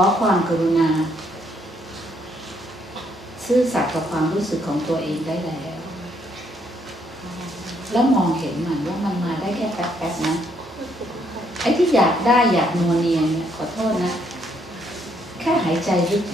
อความกรุณา ซื่อสัตย์กับความรู้สึกของตัวเองได้แล้ว แล้วมองเห็นมันว่ามันมาได้แค่แป๊บๆนะไอ้ที่อยากได้อยากนัวเนียเนี่ยขอโทษนะ แค่หายใจ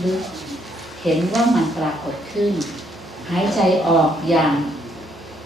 ลึกๆเห็นว่ามันปรากฏขึ้น หายใจออกอย่าง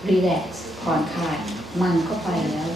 รีแลกซ์ผ่อนคลายมันก็ไปแล้ว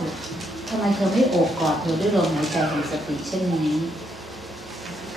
ทำไมเธอไม่โอบกอดเธอด้วยลมหายใจแห่งสติเช่นนี้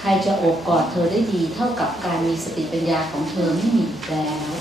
ใครจะโอบกอดเธอได้ดี เท่ากับการมีสติปัญญาของเธอไม่มีแล้ว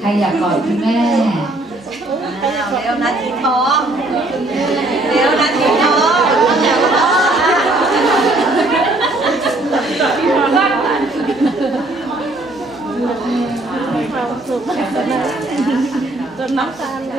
ใครอยากกอดคุณแม่เร็วนาทีทองเร็วนาทีทอง ความสุขจนน้ำตาไหล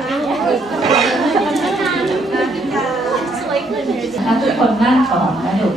ถ้าทุกคนนั่งก่อนนะลูก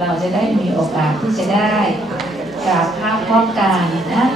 เราจะได้มีโอกาส ที่จะได้กราบภาพพร้อมกันนะ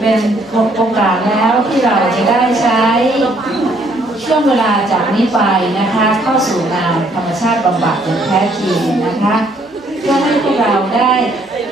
เป็นโอกาสแล้วที่เราจะได้ใช้ช่วงเวลาจากนี้ไปนะคะ เข้าสู่งานธรรมชาติบำบัดอย่างแท้จริงนะคะเพื่อให้พวกเราได้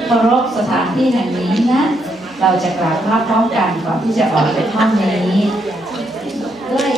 เคารพสถานที่แห่งนี้นะ เราจะกราบภาพพร้อมกันก่อนที่จะออกจากห้องนี้ด้วย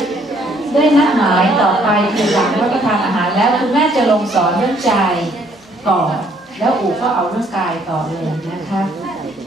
ด้วยนัดหมายต่อไปคือหลังรับประทานอาหารแล้วคุณแม่จะลงสอนเรื่องใจก่อน แล้วอูก็เอาเรื่องกายต่อเลยนะคะ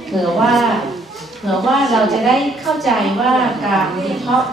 เผื่อว่าเผื่อว่าเราจะได้เข้าใจว่าการวิเคราะห์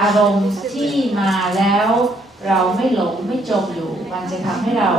อารมณ์ที่มาแล้วเราไม่หลงไม่จมอยู่ มันจะทำให้เรา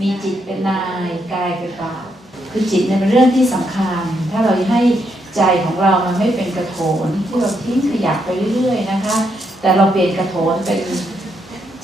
มีจิตเป็นนายกายเป็นบ่าวคือจิตเนี่ยเป็นเรื่องที่สำคัญ ถ้าเราให้ใจของเรามันไม่เป็นกระโถนที่เราทิ้งขยะไปเรื่อยๆนะคะ แต่เราเปลี่ยนกระโถนเป็น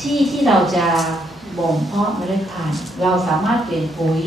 ที่ที่เราจะบ่มเพาะเมล็ดพันธุ์เราสามารถเปลี่ยนปุ๋ย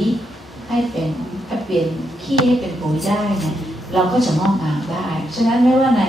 ให้เป็นให้เปลี่ยนขี้ให้เป็นปุ๋ยได้เนี่ยเราก็จะงอกงามได้ ฉะนั้นไม่ว่าใน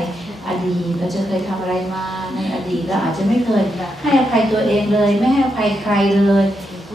อดีตเราจะเคยทำอะไรมาในอดีตเราอาจจะไม่เคยให้อภัยตัวเองเลย ไม่ให้อภัยใครเลย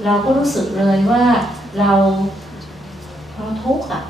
เราก็รู้สึกเลยว่าเราเราทุกข์อะ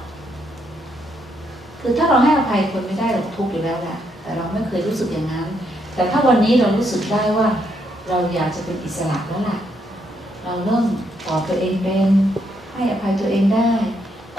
คือถ้าเราให้อภัยคนไม่ได้เราทุกข์อยู่แล้วแหละแต่เราไม่เคยรู้สึกอย่างนั้น แต่ถ้าวันนี้เรารู้สึกได้ว่า เราอยากจะเป็นอิสระแล้วล่ะ เราเริ่มตอตัวเองเป็น ให้อภัยตัวเองได้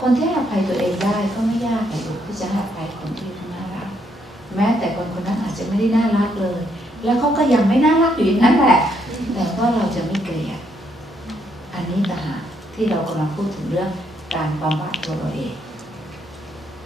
คนที่ให้อภัยตัวเองได้ก็ไม่ยากเลยลูกที่จะให้อภัยคนที่น่ารัก แม้แต่คนคนนั้นอาจจะไม่ได้น่ารักเลย แล้วเขาก็ยังไม่น่ารักอยู่อย่างนั้นแหละ แต่ว่าเราจะไม่เกลียด อันนี้ต่างหากที่เรากำลังพูดถึงเรื่องการบำบัดตัวเราเอง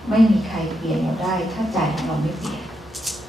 ไม่มีใครเปลี่ยนเราได้ ถ้าใจของเราไม่เปลี่ยน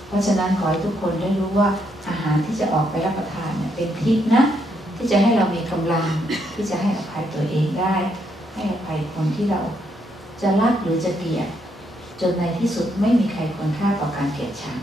เพราะฉะนั้นขอให้ทุกคนได้รู้ว่าอาหารที่จะออกไปรับประทานเนี่ยเป็นทิพนะ ที่จะให้เรามีกำลังที่จะให้อภัยตัวเองได้ ให้อภัยคนที่เราจะรักหรือจะเกลียดจนในที่สุดไม่มีใครควรค่าต่อการเกลียดชัง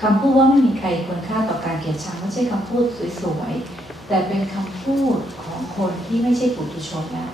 คำพูดว่าไม่มีใครควรค่าต่อการเกลียดชังไม่ใช่คำพูดสวยๆแต่เป็นคำพูดของคนที่ไม่ใช่ปุถุชนแล้ว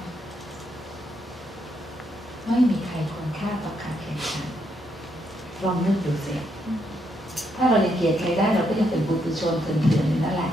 ไม่มีใครควรค่าต่อการเกลียดชังลองนึกดูสิถ้าเราเกลียดใครได้เราก็ยังเป็นบุตุชนเถื่อนๆนั่นแหละ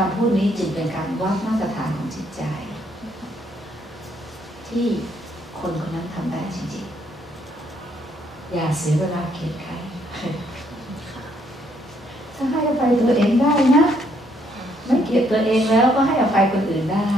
คำพูดนี้จึงเป็นการวัดมาตรฐานของจิตใจ ที่คนคนนั้นทำได้จริงๆ อย่าเสียเวลาเกลียดใครถ้าให้อภัยตัวเองได้นะ ไม่เกลียดตัวเองแล้วก็ให้อภัยคนอื่นได้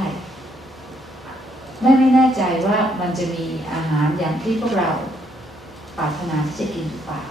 แม่ไม่แน่ใจว่ามันจะมีอาหารอย่างที่พวกเราปรารถนาที่จะกินหรือเปล่า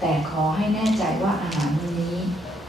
แต่ขอให้แน่ใจว่าอาหารมื้อนี้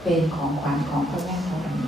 เป็นของขวัญของพระแม่ธรณี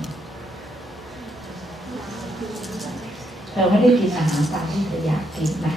เธอไม่ได้กินอาหารตามที่เธออยากกินนะ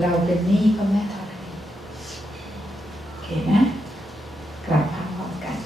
เราเป็นหนี้พระแม่ธรณีโอเคนะกลับพักพร้อมกัน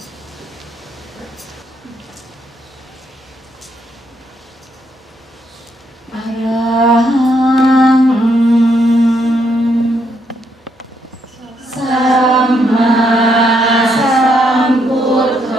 อะระหังสัมมาสัมพุทโธ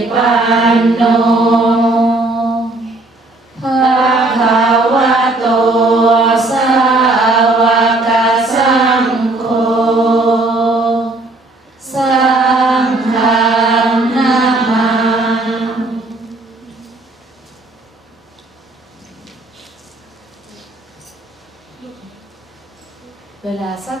สัก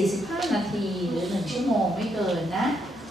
45 นาทีหรือ 1 ชั่วโมงไม่เกินนะ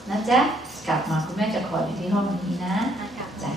นะจ๊ะกลับมาคุณแม่จะขออยู่ที่ห้องนี้นะจ้ะ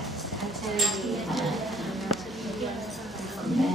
คุณแม่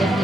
ร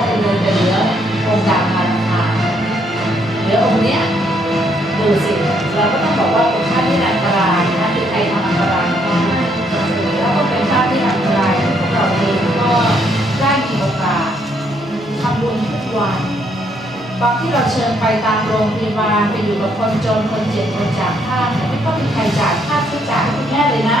ตอนที่เราเชิญไปตามโรงพยาบาลไปอยู่กับคนจนคนเจ็บคนจากภาพเนี่ยไม่ต้องมีใครจ่ายค่าใช้จ่ายคุณแม่เลยนะ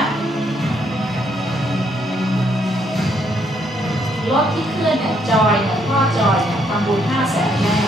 รถที่เคลื่อนเนี่ยจอยเนี่ยพ่อจอยเนี่ยทำบุญห้าแสนแม่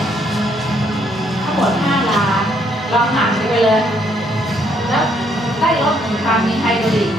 ทั้งหมดห้าล้านเราหันไปเลย แล้วได้รถหนึ่งคันมีไฮดรอลิก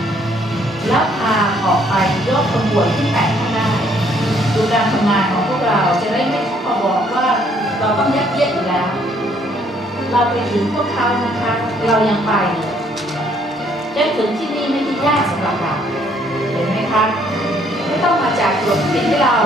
แล้วพาออกไปยกคนป่วยขึ้นแปดข้างได้ดูการทำงานของพวกเราจะได้ไม่ต้องมาบอกว่า เราต้องยัดเยียดอยู่แล้ว เราไปถึงพวกเขานะคะ เรายังไปจนถึงที่นี่ไม่ได้ยากสำหรับเราเห็นไหมคะไม่ต้องมาจากหลวงพินให้เรา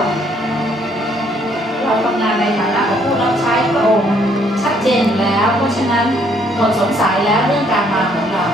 เราทำงานในฐานะของผู้รับใช้พระองค์ชัดเจนแล้ว เพราะฉะนั้นหมดสงสัยแล้วเรื่องการมาของเรา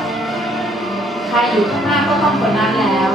ใครอยู่ข้างหน้าก็ต้องคนนั้นแล้ว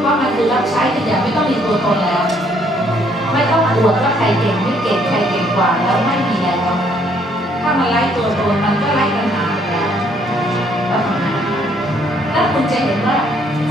เพราะมันคือรับใช้กันอย่างไม่ต้องมีตัวตนแล้ว ไม่ต้องอวดว่าใครเก่งไม่เก่งใครเก่งกว่าแล้วไม่มีแล้ว ถ้ามันไล่ตัวตนมันก็ไล่ปัญหาแล้วก็ทำงานแล้วคุณจะเห็นว่า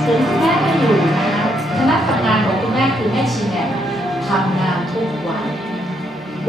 ถึงคุณแม่ไม่อยู่นะคะคณะทำงานของคุณแม่คือแม่ชีแหม่มทำงานทุกวัน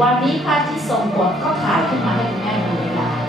วันนี้พระที่ทรงผลก็ถ่ายขึ้นมาให้คุณแม่ดูในไลน์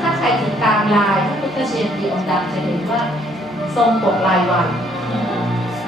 ถ้าใครติดตามไลน์พระพุทธเชียนดีองค์ดจะเห็นว่าทรงกดรายวัน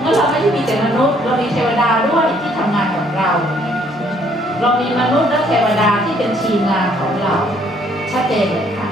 มื่อเราไม่ได้มีแต่มนุษย์ เรามีเทวดาด้วยที่ทำงานกับเรา เรามีมนุษย์และเทวดาที่เป็นทีมงานของเราชัดเจนเลยค่ะ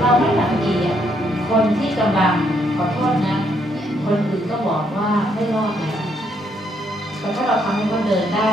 เราไม่หนังเกียจคนที่กำลังขอโทษนะ คนอื่นก็บอกว่าไม่รอดแล้วแต่ถ้าเราทำให้เขาเดินได้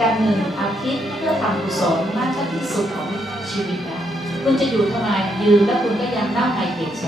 จากหนึ่งอาทิตย์เพื่อทำกุศลน่าจะที่สุดของชีวิตแล้วคุณจะอยู่ทำไมยืนแล้วคุณก็ยังนั่งในเกียรแฉ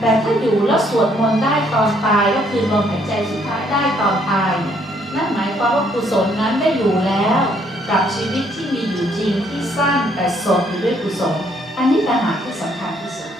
แต่ถ้าอยู่แล้วสวดมนต์ได้ตอนตายก็คือลมหายใจสุดท้ายได้ตอนตายเนี่ยนั่นหมายความว่ากุศลนั้นได้อยู่แล้ว กับชีวิตที่มีอยู่จริงที่สั้นแต่สดอยู่ด้วยกุศล อันนี้ต่างหากที่สำคัญที่สุด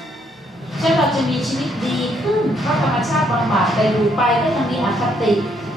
เช่นเราจะมีชีวิตดีขึ้นเพราะธรรมชาติบำบัดแต่อยู่ไปก็ยังมีอคติ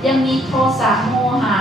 ยังมีโทสะโมหะ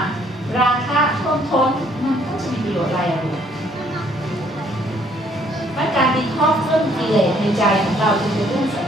ราคะท่วมทนมันก็จะมีประโยชน์อะไรอะลูกว่าการดีท็อกซ์เรื่องกิเลสในใจของเราจะเป็นเรื่องสำ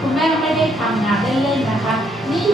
คุณแม่ไม่ได้ทำงานเล่นๆนะคะ นี่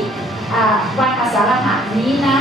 วันอาสาฬหะนี้นะ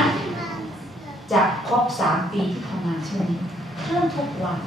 จะครบสามปีที่ทำงานช่วงนี้เครื่องทุกวัน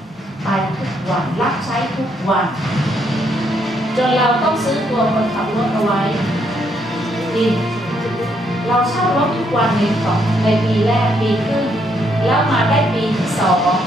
ไปทุกวันรับใช้ทุกวัน จนเราต้องซื้อตัวคนขับรถเอาไว้จริงเราเช่ารถทุกวันในสองในปีแรกปีครึ่งแล้วมาได้ปีที่สอง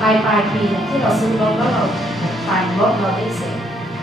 ปลายปลายปีที่เราซื้อรถแล้วเราแต่งรถเราได้เสร็จ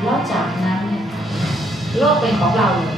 แล้วจากนั้น โลกเป็นของเราเลย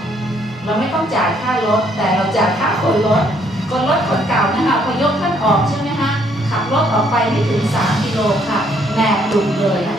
เราไม่ต้องจ่ายค่ารถ แต่เราจ่ายค่าคนรถคนรถคนเก่านะคะพอยกท่านออกใช่ไหมคะขับรถออกไปไม่ถึงสามกิโลค่ะแหนบดุเลยอะ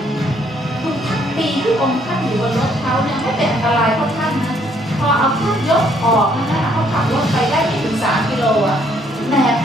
คุณทั้งปีที่องค์ท่านอยู่บนรถเขาเนี่ยไม่เป็นอันตรายเพราะท่านนะพอเอาท่านยกออกนะคะเขาขับรถไปได้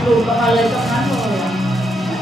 หลุดออกมาเลยตรงนั้นเลยอะ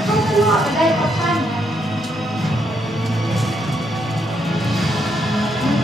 เขาไม่รอดมาได้เพราะท่าน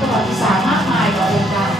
ประวัติศาสตร์มากมายกว่าองค์การ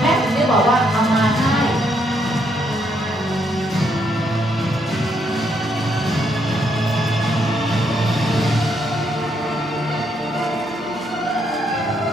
แม่ถึงได้บอกว่าเอามาให้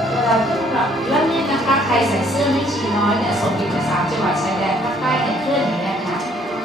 เวลาที่เราแล้วเนี่ยนะคะใครใส่เสื้อไม่ชีน้อยเนี่ยส่งบินมาสามจังหวัดชายแดนภาคใต้เนี่ยเคลื่อนอย่างเงี้ค่ะ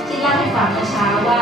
ที่เล่าให้ฟังเมื่อเช้าว่า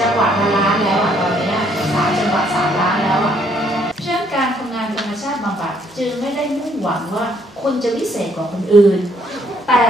จังหวัดละล้านแล้วอะตอนนี้สามจังหวัดสามล้านแล้วอะ จึงไม่ได้มุ่งหวังว่าคุณจะวิเศษกว่าคนอื่น แต่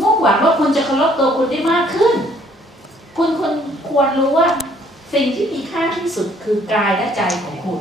มุ่งหวังว่าคุณจะเคารพตัวคุณได้มากขึ้น คุณคุณควรรู้ว่าสิ่งที่มีค่าที่สุดคือกายและใจของคุณ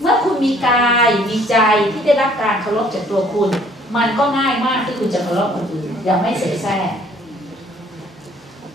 เมื่อคุณมีกายมีใจที่ได้รับการเคารพจากตัวคุณ มันก็ง่ายมากที่คุณจะเคารพคนอื่นอย่างไม่เสแทรก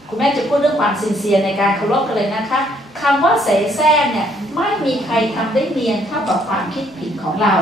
คุณแม่จะพูดเรื่องความสินเซียในการเคารพกันเลยนะคะคำว่าเสแสร้งเนี่ยไม่มีใครทำได้เนียนเท่ากับความคิดผิดของเรา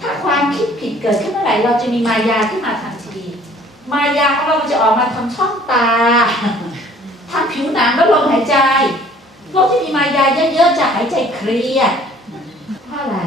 ถ้าความคิดผิดเกิดขึ้นเมื่อไหร่เราจะมีมายาขึ้นมาทันที มายาของเราจะออกมาทำช่องตาทำผิวหนังและลมหายใจพวกที่มีมายาเยอะๆจะหายใจเครียดเพราะอะไร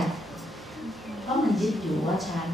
เพราะมันยึดอยู่ว่าฉัน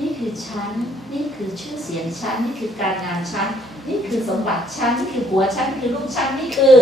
นี่คือฉัน นี่คือชื่อเสียงฉัน นี่คือการงานฉัน นี่คือสมบัติฉัน นี่คือหัวฉัน นี่คือลูกฉัน นี่คือ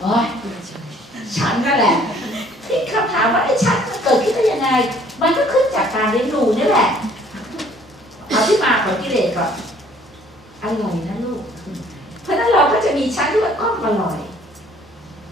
โอ้ยฉันนั่นแหละ คำถามว่าไอ้ฉันมันเกิดขึ้นได้ยังไง มันก็ขึ้นจากการเลี้ยงดูนี่แหละเอาที่มาของกิเลสก่อนอร่อยนะลูก เพราะนั้นเราก็จะมีชั้นที่ว่าก้อมอร่อย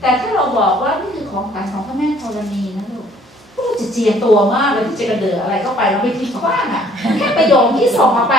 แต่ถ้าเราบอกว่านี่คือของขวัญของพระแม่ธรณีนะลูกพวกจะเจียมตัวมากเลยที่จะกระเดืออะไรเข้าไปเราไม่ทิ้งขว้างอะแค่ประโยคที่ส่งมาไป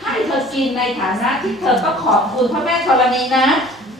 ให้เธอกินในฐานะที่เธอก็ขอบคุณพระแม่ธรณีนะ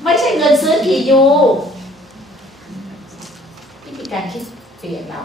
ไม่ใช่เงินซื้อกี่ยู การคิดเปลี่ยนเรา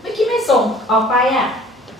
เมื่อกี้แม่ส่งออกไปอะ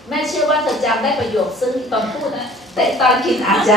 แม่เชื่อว่าเธอจำได้ประโยคซึ่งตอนพูดนะแต่ตอนกินอาจจะ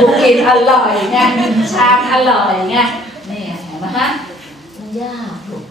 ดูกินอร่อยไงชามอร่อยไงนี่เห็นไหมฮะมันยากลูก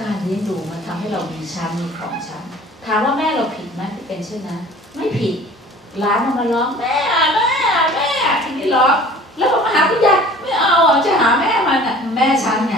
การเลี้ยงดูมันทำให้เรามีชั้นมีของชั้นถามว่าแม่เราผิดไหมที่เป็นเช่นนั้นไม่ผิดร้านมันมาร้องแม่แม่แม่ทีนี้ร้องแล้วพอมาหาคุณยายไม่เอาจะหาแม่มันอะแม่ฉันไง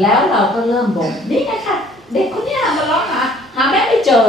แล้วเราก็เริ่มบ่นนี่ไงค่ะเด็กคนนี้มาร้องหาหาแม่ไม่เจอ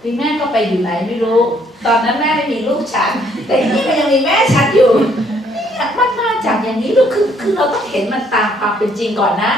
พี่แม่ก็ไปอยู่ไหนไม่รู้ ตอนนั้นแม่ไม่มีลูกฉัน แต่นี่มันยังมีแม่ฉันอยู่นี่มันมาจากอย่างนี้ลูกคือคือเราต้องเห็นมันตามความเป็นจริงก่อนนะ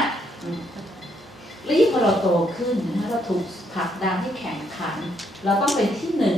แล้วยิ่งพอเราโตขึ้นนะเราถูกผลักดันให้แข่งขัน เราต้องเป็นที่หนึ่ง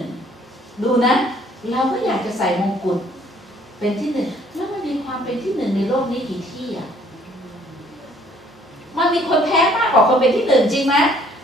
ดูนะ เราก็อยากจะใส่มงกุฎเป็นที่หนึ่งแล้วมันมีความเป็นที่หนึ่งในโลกนี้กี่ที่อะ มันมีคนแพ้มากกว่าคนเป็นที่หนึ่งจริงไหม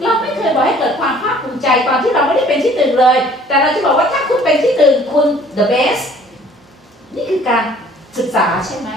เราไม่เคยบอกให้เกิดความภาคภูมิใจตอนที่เราไม่ได้เป็นที่หนึ่งเลย แต่เราจะบอกว่าถ้าคุณเป็นที่หนึ่งคุณ the best นี่คือการศึกษาใช่ไหม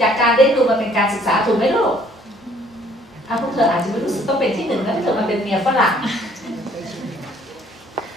จากการได้ดูมันเป็นการศึกษาถูกไหมลูกอะพวกเธออาจจะไม่รู้สึกต้องเป็นที่หนึ่งแล้วเธอมาเป็นเมียฝรั่ง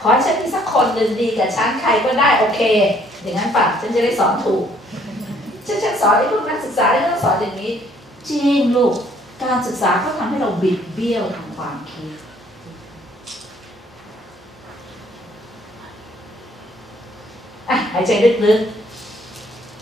ขอให้ฉันมีสักคนหนึ่งดีกับฉันใครก็ได้โอเค อย่างนั้นป่ะฉันจะได้สอนถูกฉันฉันสอนไอ้พวกนักศึกษาที่ต้องสอนอย่างนี้ จริงลูก การศึกษาเขาทำให้เราบิดเบี้ยวทางความคิดอะหายใจลึก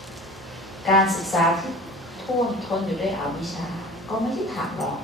ๆ การศึกษาที่ท่วมท้นอยู่ด้วยอวิชชา ก็ไม่ได้ถามหรอก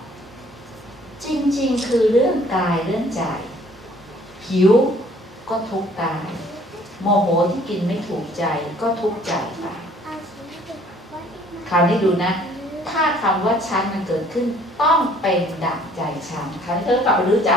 จริงๆ คือเรื่องกายเรื่องใจ หิวก็ทุกกาย โมโหที่กินไม่ถูกใจก็ทุกใจไปคราวนี้ดูนะ ถ้าคำว่าฉันมันเกิดขึ้น ต้องเป็นดั่งใจฉันคราวนี้เธอกลับไปรู้ใจ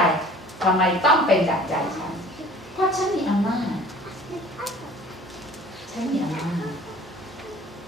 ทำไมต้องเป็นดั่งใจฉันเพราะฉันมีอำนาจฉันมีอำนาจ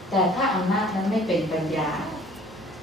แต่ถ้าอำนาจนั้นไม่เป็นปัญญา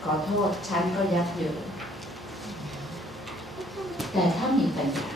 ขอโทษฉันก็ยับเยินแต่ถ้ามีปัญญา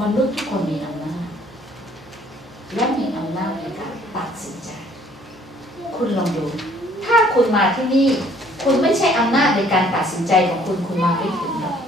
มนุษย์ทุกคนมีอำนาจและมีอำนาจในการตัดสินใจ คุณลองดู ถ้าคุณมาที่นี่ คุณไม่ใช่อำนาจในการตัดสินใจของคุณคุณมาไม่ถึงหรอก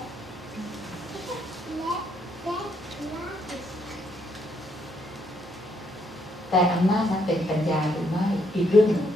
แต่อำนาจนั้นเป็นปัญญาหรือไม่อีกเรื่องหนึ่ง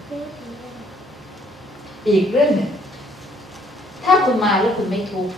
อีกเรื่องหนึ่งถ้าคุณมาแล้วคุณไม่ทุกข์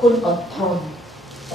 คุณอดทน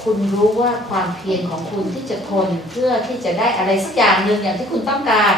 คุณรู้ว่าความเพียรของคุณที่จะทนเพื่อที่จะได้อะไรสักอย่างหนึ่งอย่างที่คุณต้องการ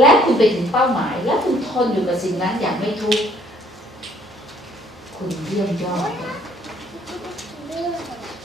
และคุณไปถึงเป้าหมาย และคุณทนอยู่กับสิ่งนั้นอย่างไม่ทุกข์ คุณเยี่ยมยอด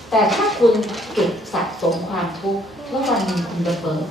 แต่ถ้าคุณเก็บสะสมความทุกข์แล้ววันหนึ่งคุณระเบิด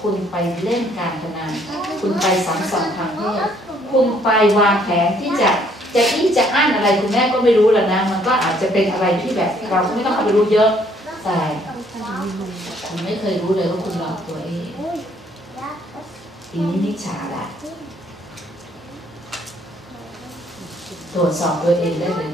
คุณไปเล่นการพนัน คุณไปสังสรรค์ทางเพศคุณไปวางแผนที่จะจะอี้จะอ้านอะไรคุณแม่ก็ไม่รู้แล้วนะ มันก็อาจจะเป็นอะไรที่แบบเราก็ไม่ต้องเอาไปรู้เยอะ แต่คุณไม่เคยรู้เลยว่าคุณหลอกตัวเองทีนี้นิจฉาละ ตรวจสอบตัวเองได้เลย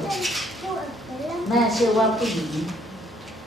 แม่เชื่อว่าผู้หญิง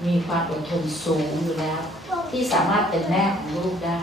มีความอดทนสูงอยู่แล้ว ที่สามารถเป็นแม่ของลูกได้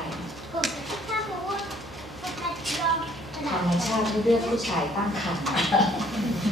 ธรรมชาติที่เลือกผู้ชายตั้งครรภ์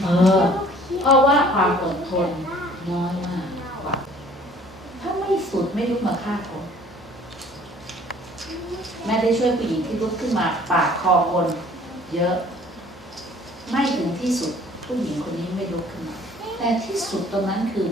เออเพราะว่าความอดทนน้อยมากกว่าถ้าไม่สุดไม่ลุกมาฆ่าคนแม่ได้ช่วยผู้หญิงที่ลุกขึ้นมาปาดคอคนเยอะ ไม่ถึงที่สุดผู้หญิงคนนี้ไม่ลุกขึ้นมา แต่ที่สุดตรงนั้นคือ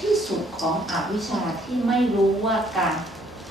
ที่สุดของอวิชชาที่ไม่รู้ว่าการ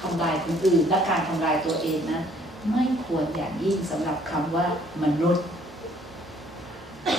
ทำลายคนอื่น และการทำลายตัวเองนั้นไม่ควรอย่างยิ่งสำหรับคำว่ามนุษย์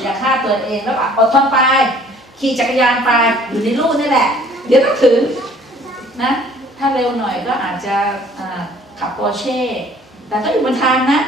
อย่าฆ่าตัวเองแล้วแบบอดทนไป ขี่จักรยานไปอยู่ในลู่นี่แหละ เดี๋ยวต้องถึงนะถ้าเร็วหน่อยก็อาจจะขับปอร์เช่แต่ก็อยู่บนทางนะ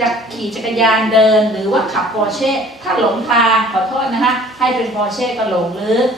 จะขี่จักรยานเดินหรือว่าขับปอร์เช่ถ้าหลงทางขอโทษนะฮะให้เป็นปอร์เช่ก็หลงลึก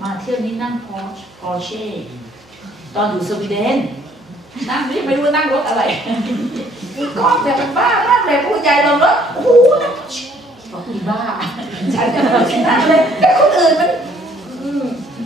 มาเที่ยวนี้นั่งปอร์เช่ตอนอยู่สวีเดนนั่งนี่ไม่รู้นั่งรถอะไรอีกก้อนแบบมันบ้ามากเลยผู้ใหญ่ลงรถโอ้โหนั่งบอกอีบ้าฉันจะไม่ได้นั่งเลยแต่คนอื่นมัน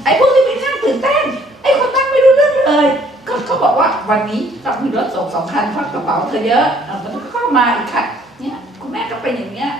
ไอ้พวกที่ไม่นั่งตื่นเต้นไอ้คนนั่งไม่รู้เรื่องเลย ก็เขาบอกว่าวันนี้ต้องมีรถส่งสองคันเพราะกระเป๋าเธอเยอะเอามันก็เข้ามาอีกค่ะเนี่ยคุณแม่ก็เป็นอย่างเงี้ย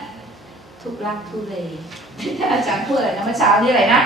ทุกลักทุเลที่ท่านอาจารย์พูดอะไรนะเมื่อเช้านี้อะไรนะ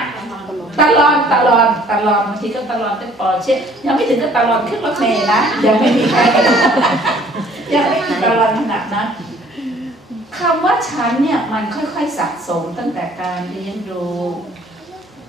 ตลอนตลอนตลอนบางทีก็ตลอนเป็นปอร์เช่ยังไม่ถึงกับตลอนขึ้นรถเมล์นะยังไม่มีใครยังไม่มีตลอนขนาดนั้นคำว่าฉันเนี่ยมันค่อยๆสะสมตั้งแต่การเลี้ยงดู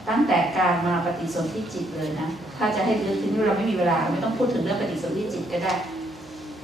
ตั้งแต่การมาปฏิสนธิจิตเลยนะถ้าจะให้ลึกทีนี้เราไม่มีเวลาไม่ต้องพูดถึงเรื่องปฏิสนธิจิตก็ได้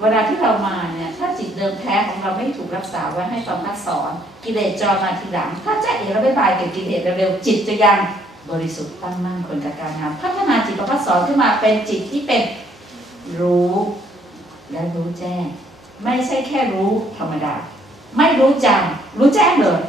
เวลาที่เรามาเนี่ยถ้าจิตเดิมแท้ของเราไม่ถูกรักษาไว้ให้ฟังพัดสอน กิเลสจอมาทีหลัง ถ้าจะเอ๋เราไม่บายเกับกิเลสเร็วๆจิตจะยังบริสุทธิ์ตั้งมั่นคนกับการงานพัฒนาจิตประพัดสอนขึ้นมาเป็นจิตที่เป็นรู้และรู้แจ้ง ไม่ใช่แค่รู้ธรรมดา ไม่รู้จำรู้แจ้งเลย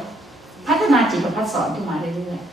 พัฒนาจิตประพัดสอนขึ้นมาเรื่อยๆ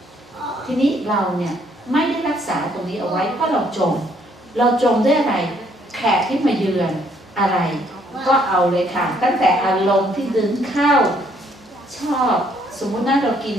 ทีนี้เราเนี่ยไม่ได้รักษาตรงนี้เอาไว้เพราะเราจม เราจมด้วยอะไร แขกที่มาเยือนอะไร ก็เอาเลยค่ะ ตั้งแต่อารมณ์ที่ดึงเข้าชอบ สมมุติว่าเรากิน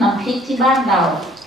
น้ำพริกที่บ้านเรา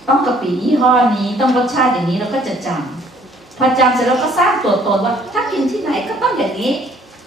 ต้องกะปิยี่ห้อนี้ต้องรสชาติอย่างนี้เราก็จะจำพอจำเสร็จแล้วก็สร้างตัวตนว่า ถ้ากินที่ไหนก็ต้องอย่างนี้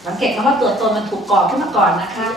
สังเกตคำว่าตัวตนมันถูกก่อขึ้นมาก่อนนะคะ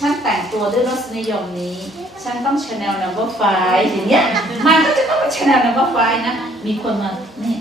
ฉันแต่งตัวด้วยรสนิยมนี้ ฉันต้อง Chanel number five อย่างเงี้ยมันก็จะต้องเป็น Chanel number five นะ มีคนมาเนี่ย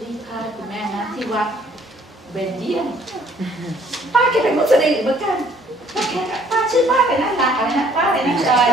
รีบพาคุณแม่นะที่วัดเบนเยียมป้าแกเป็นมุสลิมเหมือนกันป้าแกป้าชื่อป้าอะไรนะลาอะไรนะป้าอะไรนะจอย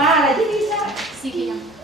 ป้าอะไรที่นี่จ้ะ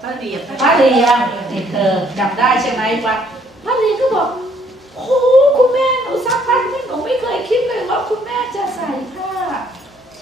ป้าเรียบป้าเรียงนี่เธอจำได้ใช่ไหมว่าป้าเรียงก็บอกโอ้โหคุณแม่หนูสักพักนี่หนูไม่เคยคิดเลยว่าคุณแม่จะใส่ผ้า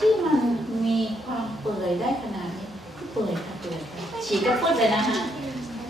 ที่มันมีความเปื่อยได้ขนาดนี้เปื่อยค่ะเปื่อยค่ะฉีกก็พูดเลยนะฮะ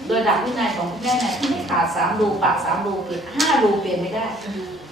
โดยดักวินัยของคุณแม่เนี่ยที่ไม่ขาดสามรูปากสามรูเปลี่ยนห้ารูเปลี่ยนไม่ได้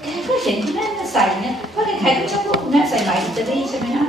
แกก็เห็นคุณแม่ใส่เนี่ยเพราะใครๆก็ชอบพูดคุณแม่ใส่ไหมอิตาลีใช่ไหมฮะ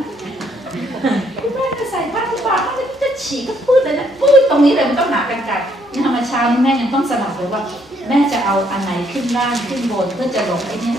คุณแม่จะใส่ผ้าที่บางมันจะฉีกก็พูดเลยนะพูดตรงนี้เลยมันต้องหากันกันนี่ธรรมชาตินี่แม่ยังต้องสลับเลยว่า แม่จะเอาอันไหนขึ้นล่างขึ้นบนเพื่อจะลงไอ้นี่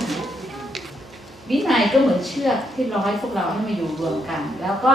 วินัยก็เหมือนเชือกที่ร้อยพวกเราให้มาอยู่รวมกัน แล้วก็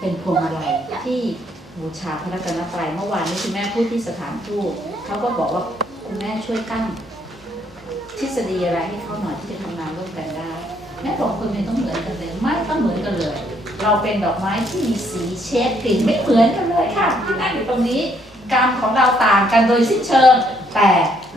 เป็นพวงมาลัยที่บูชาพระรัตนตรัยเมื่อวานนี้คุณแม่พูดที่สถานทูตเขาก็บอกว่าคุณแม่ช่วยตั้งทฤษฎีอะไรให้เขาหน่อยที่จะทำงานร่วมกันได้แม่บอกคนไม่ต้องเหมือนกันเลยไม่ต้องเหมือนกันเลย เราเป็นดอกไม้ที่มีสีเชฟกลิ่นไม่เหมือนกันเลยค่ะที่นั่งอยู่ตรงนี้ กรรมของเราต่างกันโดยสิ้นเชิง แต่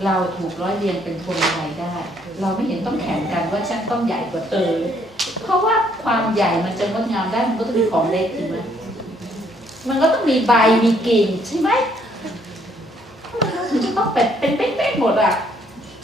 เราถูกร้อยเรียงเป็นพวงมาลัยได้ เราไม่เห็นต้องแข่งกันว่าฉันต้องใหญ่กว่าเธอเพราะว่าความใหญ่มันจะงดงามได้มันก็ต้องมีของเล็กจริงไหมมันก็ต้องมีใบมีกิ่งใช่ไหมมันจะต้องเป็นเป็นเป๊ะๆหมดอะ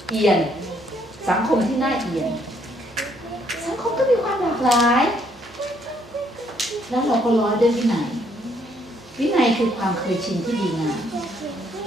เอียน สังคมที่น่าเอียงสังคมก็มีความหลากหลาย แล้วเราก็ร้อยด้วยวินัย วินัยคือความเคยชินที่ดีงาม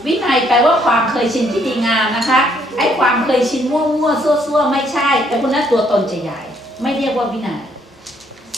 วินัยแปลว่าความเคยชินที่ดีงามนะคะไอ้ความเคยชินมั่วมั่วซั่วซั่วไม่ใช่แต่คนนั้นตัวตนจะใหญ่ ไม่เรียกว่าวินัย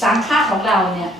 สังฆะของเราเนี่ย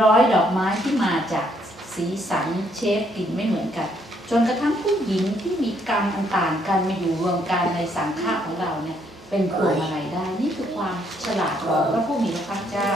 ร้อยดอกไม้ที่มาจากสีสันเชฟกลิ่นไม่เหมือนกัน จนกระทั่งผู้หญิงที่มีกรรมต่างๆกันมาอยู่รวมกันในสังฆะของเราเนี่ยเป็นพวงอะไรได้ นี่คือความฉลาดของพระผู้มีพระภาคเจ้า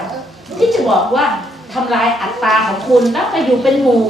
ที่จะบอกว่า ทำลายอัตตาของคุณแล้วไปอยู่เป็นหมู่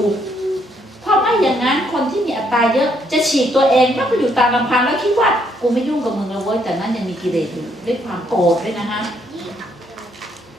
เพราะไม่อย่างนั้นคนที่มีอัตราเยอะจะฉีกตัวเองแล้วไปอยู่ตามลำพังแล้วคิดว่ากูไม่ยุ่งกับมึงแล้วเว้ยแต่นั้นยังมีกิเลสอยู่ด้วยความโกรธด้วยนะฮะ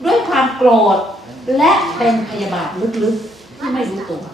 ด้วยความโกรธและเป็นพยาบาทลึกๆที่ไม่รู้ตัว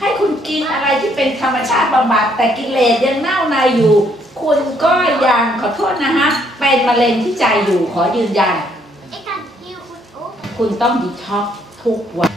ให้คุณกินอะไรที่เป็นธรรมชาติบำบัดแต่กิเลสยังเน่าในอยู่ คุณก็ยังขอโทษนะฮะเป็นมะเร็งที่ใจอยู่ขอยืนยัน คุณต้องดีท็อกทุกวัน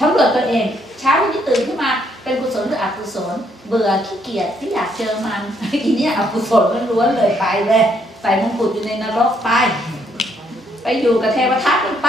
สำรวจตัวเอง เช้าวันนี้ตื่นขึ้นมาเป็นกุศลหรืออกุศล เบื่อขี้เกียจที่อยากเจอมันทีนี้อกุศลล้วนๆเลยไปเลยใส่มงกุฎอยู่ในนรกไป ไปอยู่กับเทวทัตไป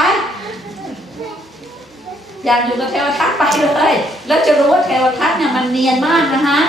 อยากอยู่กับเทวทัตไปเลย แล้วจะรู้ว่าเทวทัตเนี่ยมันเนียนมากนะฮะ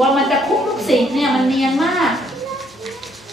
ว่ามันจะคุกลูกศิษย์เนี่ยมันเนียนมาก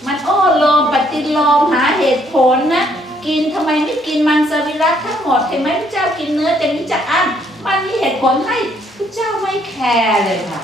มันโอ้โลมปฏิโลมหาเหตุผลนะ กินทำไมไม่กินมังสวิรัตทั้งหมดเห็นไหมพระเจ้ากินเนื้อจะนี้จะอั้นมันมีเหตุผลให้พระเจ้าไม่แคร์เลยค่ะ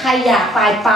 ใครอยากไปไป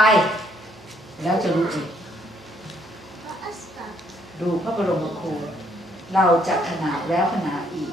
แล้วจะรู้เองดูพระบรมโคศเราจะขนาดแล้วขนาดอีก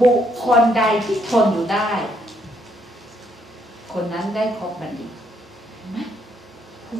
บุคคลใดที่ทนอยู่ได้ คนนั้นได้พบบัณฑิตเห็นไหมโอ้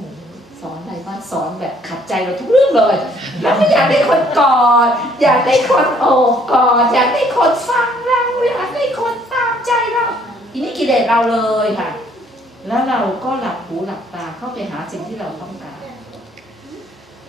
สอนอะไรบ้างสอนแบบขัดใจเราทุกเรื่องเลยเราไม่อยากได้คนกอดอยากได้คนโอบกอดอยากได้คนฟังเราอยากได้คนตามใจเราทีนี้กิเลสเราเลยค่ะ แล้วเราก็หลับหูหลับตาเข้าไปหาสิ่งที่เราต้องการ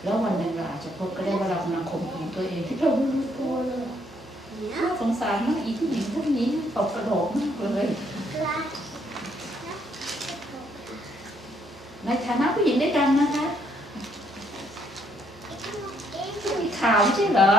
แล้ววันหนึ่งเราอาจจะพบก็ได้ว่าเรากำลังข่มขืนตัวเองที่เราไม่รู้ตัวเลยน่าสงสารมากอีผู้หญิงท่านนี้ตกกระโดดมากเลย ในฐานะผู้หญิงด้วยกันนะคะ Ik kan nog één ก็มีข่าวใช่เหรอ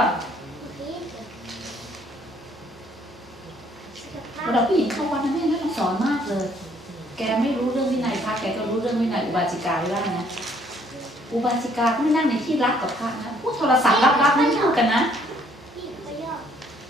เวลาผู้หญิงเข้าวัดนะแม่น่าสงสารมากเลย แกไม่รู้เรื่องวินัยพระแกก็รู้เรื่องวินัยอุบาสิกาไม่ได้นะอุบาสิกาก็ไม่นั่งในที่รับกับพระนะพูดโทรศัพท์รับๆนั่นพูดกันนะ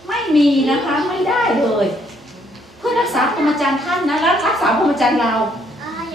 ไม่มีนะคะไม่ได้เลย เพื่อรักษาพรหมจรรย์ท่านนะรักษาพรหมจรรย์เรา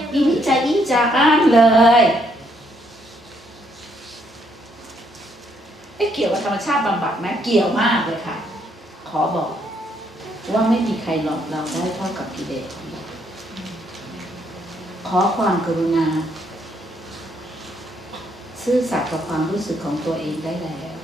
Ah, je อีนี่ใจอีจาอ้านเลยไม่เกี่ยวกับธรรมชาติบำบัดไหมเกี่ยวมากเลยค่ะ ขอบอก ว่าไม่มีใครหลอกเราได้เท่ากับกิเลสของเราขอความกรุณา ซื่อสัตย์กับความรู้สึกของตัวเองได้แล้ว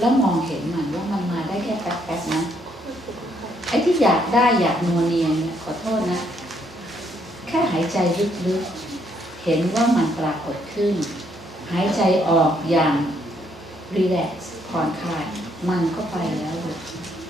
แล้วมองเห็นมันว่ามันมาได้แค่แป๊บๆนะไอ้ที่อยากได้อยากนัวเนียเนี่ยขอโทษนะ แค่หายใจลึกๆ เห็นว่ามันปรากฏขึ้น หายใจออกอย่างรีแลกซ์ผ่อนคลาย มันก็ไปแล้วลูก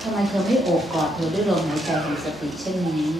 ทำไมเธอไม่โอบกอดเธอด้วยลมหายใจแห่งสติเช่นนี้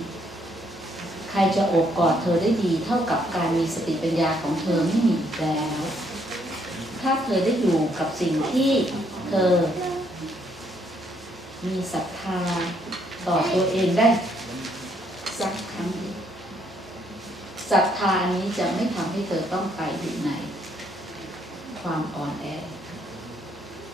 ใครจะโอบกอดเธอได้ดี เท่ากับการมีสติปัญญาของเธอไม่มีแล้ว ถ้าเธอได้อยู่กับสิ่งที่เธอ มีศรัทธาต่อตัวเองได้ สักครั้งหนึ่ง ศรัทธานี้จะไม่ทำให้เธอต้องไปอยู่ใน ความอ่อนแอ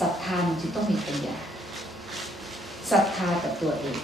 ศรัทธาจึงต้องมีปัญญาศรัทธากับตัวเอง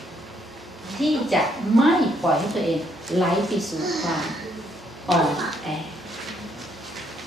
ที่จะไม่ปล่อยให้ตัวเองไหลไปสู่ความอ่อนแอ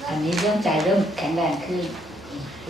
อันนี้เริ่มใจเริ่มแข็งแรงขึ้น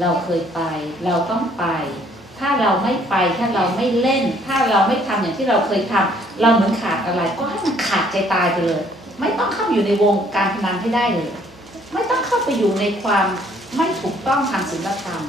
เราเคยไป เราต้องไป ถ้าเราไม่ไปถ้าเราไม่เล่น ถ้าเราไม่ทำอย่างที่เราเคยทำเราเหมือนขาดอะไรก็ให้มันขาดใจตายไปเลย ไม่ต้องเข้าอยู่ในวงการพนันให้ได้เลย ไม่ต้องเข้าไปอยู่ในความไม่ถูกต้องทางศีลธรรม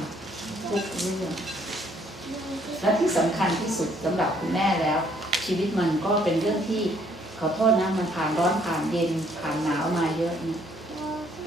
ทุกเรื่องและที่สำคัญที่สุดสำหรับคุณแม่แล้ว ชีวิตมันก็เป็นเรื่องที่ขอโทษนะมันผ่านร้อนผ่านเย็นผ่านหนาวมาเยอะเนี่ย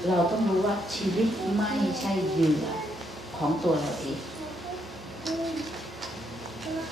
เราต้องรู้ว่าชีวิตไม่ใช่เหยื่อของตัวเราเอง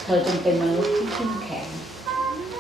เธอจงเป็นมนุษย์ที่เข้มแข็ง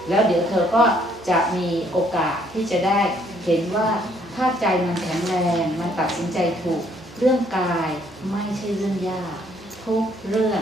แล้วเดี๋ยวเธอก็ จะมีโอกาสที่จะได้เห็นว่าถ้าใจมันแข็งแรงมันตัดสินใจถูก เรื่องกายไม่ใช่เรื่องยาก ทุกเรื่อง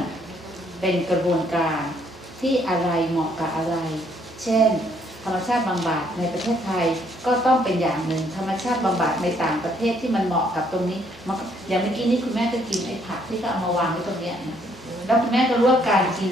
เป็นกระบวนการที่อะไรเหมาะกับอะไร เช่น ธรรมชาติบำบัดในประเทศไทยก็ต้องเป็นอย่างหนึ่ง ธรรมชาติบำบัดในต่างประเทศที่มันเหมาะกับตรงนี้มันอย่างเมื่อกี้นี้คุณแม่ก็กินไอ้ผักที่ก็เอามาวางไว้ตรงเนี้ยนะแล้วคุณแม่ก็รู้ว่าการกิน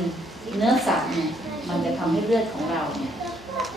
เนื้อสัตว์เนี่ยมันจะทำให้เลือดของเราเนี่ย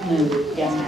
หนืดยังไง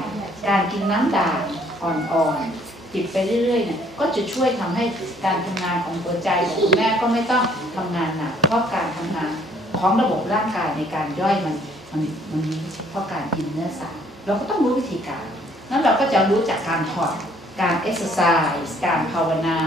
การกินน้ำด่างอ่อนๆจิบไปเรื่อยๆเนี่ยก็จะช่วยทำให้การทำงานของหัวใจของคุณแม่ก็ไม่ต้องทำงานหนักเพราะการทำงานของระบบร่างกายในการย่อยมันมันมันมีเพราะการกินเนื้อสัตว์เราก็ต้องรู้วิธีการนั้นเราก็จะรู้จากการถอดการเอ็กซ์ไซส์การภาวนา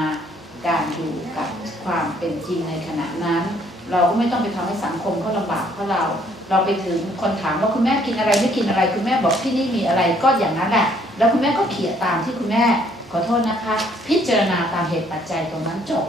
การอยู่กับความเป็นจริงในขณะนั้น เราก็ไม่ต้องไปทำให้สังคมเขาลำบากเพราะเรา เราไปถึงคนถามว่าคุณแม่กินอะไรไม่กินอะไร คุณแม่บอกที่นี่มีอะไรก็อย่างนั้นแหละ แล้วคุณแม่ก็เขียนตามที่คุณแม่ขอโทษนะคะ พิจารณาตามเหตุปัจจัยตรงนั้นจบ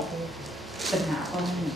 ปัญหาก็ไม่มี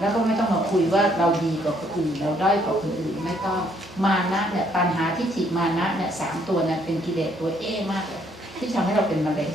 แล้วก็ไม่ต้องมาคุยว่าเราดีกว่าคนอื่นเราด้อยกว่าคนอื่นไม่ต้องมานะเนี่ยปัญหาที่ถิมานะเนี่ยสามตัวเนี่ยเป็นกิเลสตัวเอมากเลยที่ทำให้เราเป็นมะเร็ง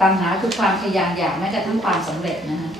ปัญหาคือความทะยานอยากแม้กระทั่งความสำเร็จนะฮะ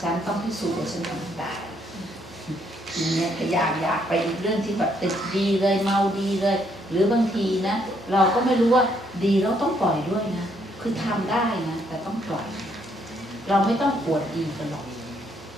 ฉันต้องพิสูจน์ว่าฉันทำได้เนี้ยทะยานอยากไปอีกเรื่องที่แบบติดดีเลยเมาดีเลย หรือบางทีนะ เราก็ไม่รู้ว่าดีแล้วต้องปล่อยด้วยนะ คือทำได้นะแต่ต้องปล่อย เราไม่ต้องปวดดีกันหรอก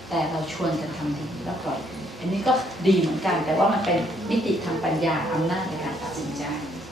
แต่เราชวนกันทำดีแล้วปล่อย อันนี้ก็ดีเหมือนกัน แต่ว่ามันเป็นมิติทางปัญญาอำนาจในการตัดสินใจ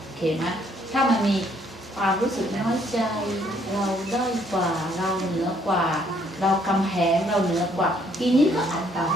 โอเคไหมถ้ามันมี ความรู้สึกน้อยใจเราด้อยกว่าเราเหนือกว่า เรากำแพงเราเหนือกว่าทีนี้ก็อัตตา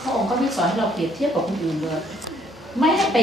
พระองค์ก็ไม่สอนให้เราเปรียบเทียบกับคนอื่นเลยไม่ให้ไป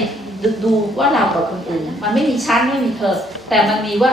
ดูว่าเรากับคนอื่น มันไม่มีชั้นไม่มีเธอ แต่มันมีว่า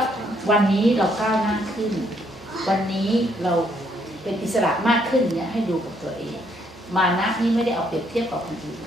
วันนี้เราก้าวหน้าขึ้น วันนี้เราเป็นอิสระมากขึ้นเนี่ยให้ดูกับตัวเอง มานะนี่ไม่ได้เอาเปรียบเทียบกับคนอื่น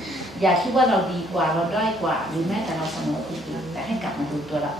อย่าคิดว่าเราดีกว่าเราด้อยกว่า หรือแม้แต่เราเสมอคนอื่นแต่ให้กลับมาดูตัวเรา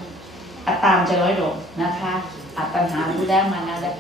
อัตตามจะน้อยลงนะคะอัตตัญหารู้แล้วมานะแล้ว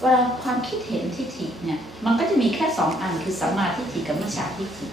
เวลาความคิดเห็นทิฏฐิเนี่ยมันก็จะมีแค่สองอันคือสัมมาทิฏฐิกับมิจฉาทิฏฐิ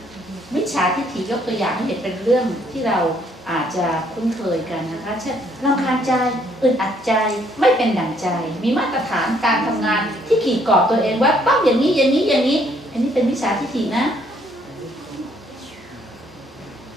มิจฉาทิฏฐิยกตัวอย่างให้เห็นเป็นเรื่องที่เราอาจจะคุ้นเคยกันนะคะเช่นรำคาญใจอึดอัดใจไม่เป็นดั่งใจ มีมาตรฐานการทำงานที่ขีดกรอบตัวเองว่าต้องอย่างนี้อย่างนี้อย่างนี้ อันนี้เป็นมิจฉาทิฏฐินะ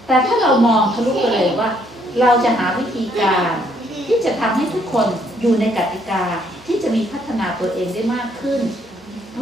แต่ถ้าเรามองทะลุไปเลยว่า เราจะหาวิธีการ ที่จะทำให้ทุกคนอยู่ในกติกาที่จะมีพัฒนาตัวเองได้มากขึ้น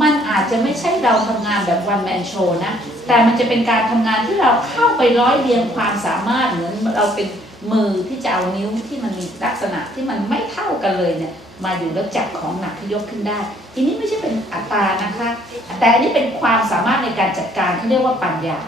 มันอาจจะไม่ใช่เราทำงานแบบวันแมนโชนะ แต่มันจะเป็นการทำงานที่เราเข้าไปร้อยเรียงความสามารถเหมือนเราเป็นมือที่จะเอานิ้วที่มันมีลักษณะที่มันไม่เท่ากันเลยเนี่ยมาอยู่แล้วจับของหนักที่ยกขึ้นได้ ทีนี้ไม่ใช่เป็นอัตรานะคะ แต่อันนี้เป็นความสามารถในการจัดการที่เรียกว่าปัญญา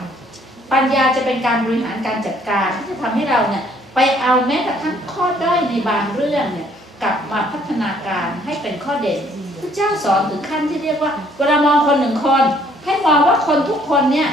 ปัญญาจะเป็นการบริหารการจัดการที่จะทำให้เราเนี่ย ไปเอาแม้กระทั่งข้อด้อยในบางเรื่องเนี่ยกลับมาพัฒนาการให้เป็นข้อเด่นพระเจ้าสอนถึงขั้นที่เรียกว่า เวลามองคนหนึ่งคน ให้มองว่าคนทุกคนเนี่ย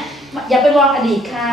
อย่าไปมองอดีตเขา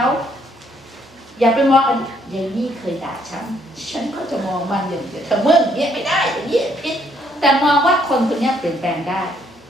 อย่าไปมองอดีตยายนี่เคยด่าฉัน ฉันก็จะมองมันอย่างเดียวเธอมึงเนี่ยไม่ได้อย่างนี้ผิดแต่มองว่าคนคนนี้เปลี่ยนแปลงได้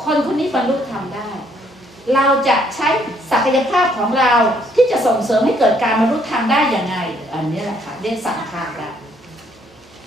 คนคนนี้บรรลุธรรมได้ เราจะใช้ศักยภาพของเราที่จะส่งเสริมให้เกิดการบรรลุธรรมได้อย่างไง อันนี้แหละค่ะเรียกสังขารละ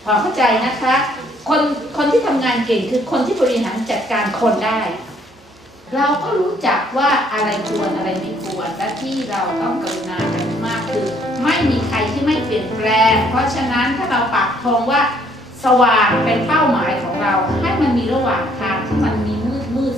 พอเข้าใจนะคะ คนคนที่ทำงานเก่งคือคนที่บริหารจัดการคนได้ เราก็รู้จักว่าอะไรควรอะไรไม่ควรและที่เราต้องกรุณากันมากคือ ไม่มีใครที่ไม่เปลี่ยนแปลง เพราะฉะนั้นถ้าเราปักธงว่าสว่างเป็นเป้าหมายของเราให้มันมีระหว่างทางที่มัน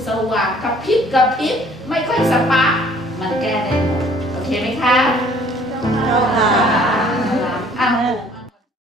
สว่างกระพริบกระพริบไม่ค่อยสปาร์คมันแก้ได้หมด โอเคไหมคะเจ้าค่ะอ้าว